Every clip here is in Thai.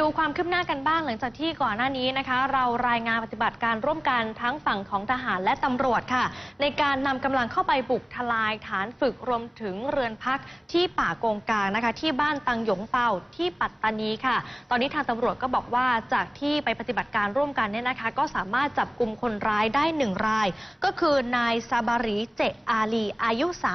ดูความคืบหน้ากันบ้างหลังจากที่ก่อนหน้านี้นะคะ เรารายงานปฏิบัติการร่วมกันทั้งฝั่งของทหารและตำรวจค่ะ ในการนำกำลังเข้าไปบุกทลายฐานฝึกรวมถึงเรือนพักที่ป่าโกงกลางนะคะ ที่บ้านตังหยงเปาที่ปัตตานีค่ะ ตอนนี้ทางตำรวจก็บอกว่าจากที่ไปปฏิบัติการร่วมกันเนี่ยนะคะ ก็สามารถจับกลุ่มคนร้ายได้หนึ่งราย ก็คือนายซาบารีเจอาลีอายุ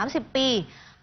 30 ปี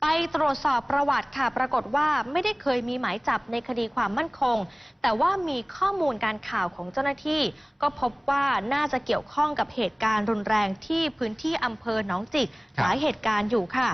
ไปตรวจสอบประวัติค่ะ ปรากฏว่าไม่ได้เคยมีหมายจับในคดีความมั่นคง แต่ว่ามีข้อมูลการข่าวของเจ้าหน้าที่ ก็พบว่าน่าจะเกี่ยวข้องกับเหตุการณ์รุนแรงที่พื้นที่อำเภอหนองจิกครับหลายเหตุการณ์อยู่ค่ะ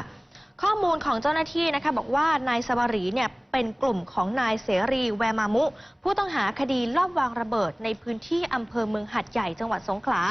ข้อมูลของเจ้าหน้าที่นะคะ บอกว่านายสวารีเนี่ยเป็นกลุ่มของนายเสรีแวมามุ ผู้ต้องหาคดีลอบวางระเบิดในพื้นที่อำเภอเมืองหัดใหญ่จังหวัดสงขลา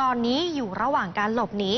ตอนนี้อยู่ระหว่างการหลบหนี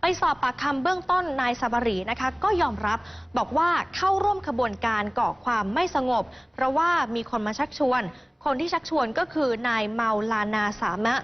ไปสอบปากคำเบื้องต้นนายซาบารีนะคะ ก็ยอมรับบอกว่าเข้าร่วมขบวนการก่อความไม่สงบ เพราะว่ามีคนมาชักชวน คนที่ชักชวนก็คือนายเมาลานาสามะ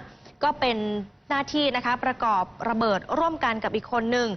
ก็เป็นหน้าที่นะคะประกอบระเบิดร่วมกันกับอีกคนหนึ่ง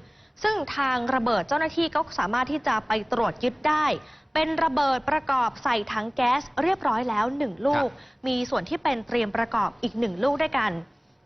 ซึ่งทางระเบิดเจ้าหน้าที่ก็สามารถที่จะไปตรวจยึดได้ เป็นระเบิดประกอบใส่ถังแก๊สเรียบร้อยแล้วหนึ่งลูก มีส่วนที่เป็นเตรียมประกอบอีกหนึ่งลูกด้วยกัน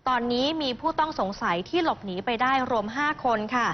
ตอนนี้มีผู้ต้องสงสัยที่หลบหนีไปได้รวม 5 คนค่ะ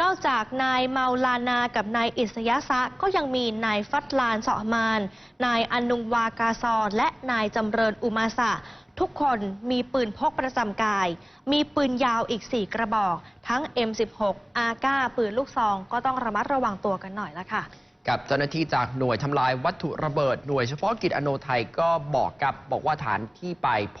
นอกจากนายเมาลานากับนายอิสยาซะก็ยังมีนายฟัตลานเสาะมาน นายอนุงวากาซอและนายจำเริญอุมาสะทุกคนมีปืนพกประจำกาย มีปืนยาวอีก 4 กระบอก ทั้ง M16 อาก้าปืนลูกซอง ก็ต้องระมัดระวังตัวกันหน่อยละค่ะ กับเจ้าหน้าที่จากหน่วยทำลายวัตถุระเบิดหน่วยเฉพาะกิจอโนไทยก็บอกกับบอกว่าฐานที่ไปพ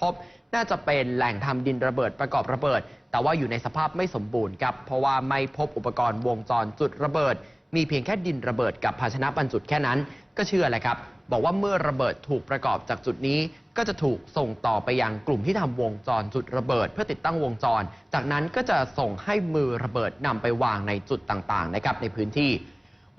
บ น่าจะเป็นแหล่งทำดินระเบิดประกอบระเบิด แต่ว่าอยู่ในสภาพไม่สมบูรณ์ครับเพราะว่าไม่พบอุปกรณ์วงจรจุดระเบิด มีเพียงแค่ดินระเบิดกับภาชนะบรรจุแค่นั้น ก็เชื่อแหละครับ บอกว่าเมื่อระเบิดถูกประกอบจากจุดนี้ ก็จะถูกส่งต่อไปยังกลุ่มที่ทำวงจรจุดระเบิด เพื่อติดตั้งวงจร จากนั้นก็จะส่งให้มือระเบิดนำไปวางในจุดต่างๆนะครับในพื้นที่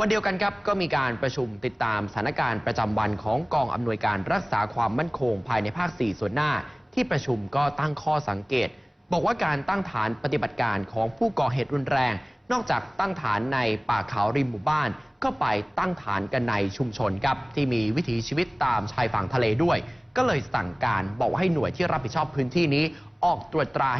วันเดียวกันครับก็มีการประชุมติดตามสถานการณ์ประจำวันของกองอำนวยการรักษาความมั่นคงภายในภาค 4 ส่วนหน้า ที่ประชุมก็ตั้งข้อสังเกต บอกว่าการตั้งฐานปฏิบัติการของผู้ก่อเหตุรุนแรง นอกจากตั้งฐานในป่าเขาริมหมู่บ้าน ก็ไปตั้งฐานกันในชุมชนครับที่มีวิถีชีวิตตามชายฝั่งทะเลด้วย ก็เลยสั่งการบอกให้หน่วยที่รับผิดชอบพื้นที่นี้ ออกตรวจตราใ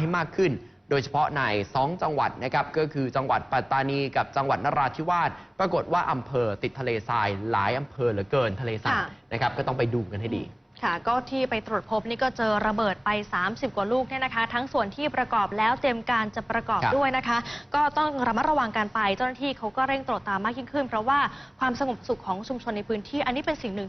ห้มากขึ้น โดยเฉพาะใน 2 จังหวัดนะครับก็คือจังหวัดปัตตานีกับจังหวัดนราธิวาสปรากฏว่าอำเภอติดทะเลทรายหลายอำเภอเหลือเกินทะเลสาบค่ะนะครับก็ต้องไปดูกันให้ดี ค่ะก็ที่ไปตรวจพบนี่ก็เจอระเบิดไป 30 กว่าลูกเนี่ยนะคะ ทั้งส่วนที่ประกอบแล้วเตรียมการจะประกอบครับด้วยนะคะ ก็ต้องระมัดระวังการไปเจ้าหน้าที่เขาก็เร่งตรวจตามมากยิ่งขึ้น เพราะว่าความสงบสุขของชุมชนในพื้นที่ อันนี้เป็นสิ่งหนึ่ง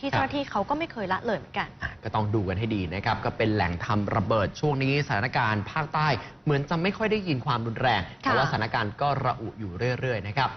ที่เจ้าหน้าที่เขาก็ไม่เคยละเลยเหมือนกัน ก็ต้องดูกันให้ดีนะครับ ก็เป็นแหล่งทำระเบิดช่วงนี้สถานการณ์ภาคใต้ เหมือนจะไม่ค่อยได้ยินความรุนแรง แต่ว่าสถานการณ์ก็ระอุอยู่เรื่อยๆนะครับ